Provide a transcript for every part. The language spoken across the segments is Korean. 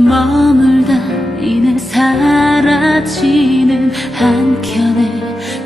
머물다 이내 사라지는 한켠의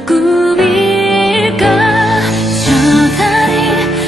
꿈일까 저 달이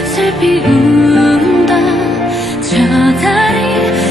슬피 운다 저 달이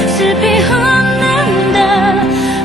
슬피 웃는다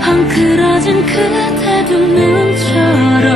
헝클어진 그대 두 눈처럼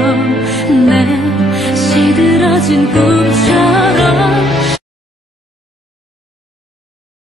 내 시들어진 꿈처.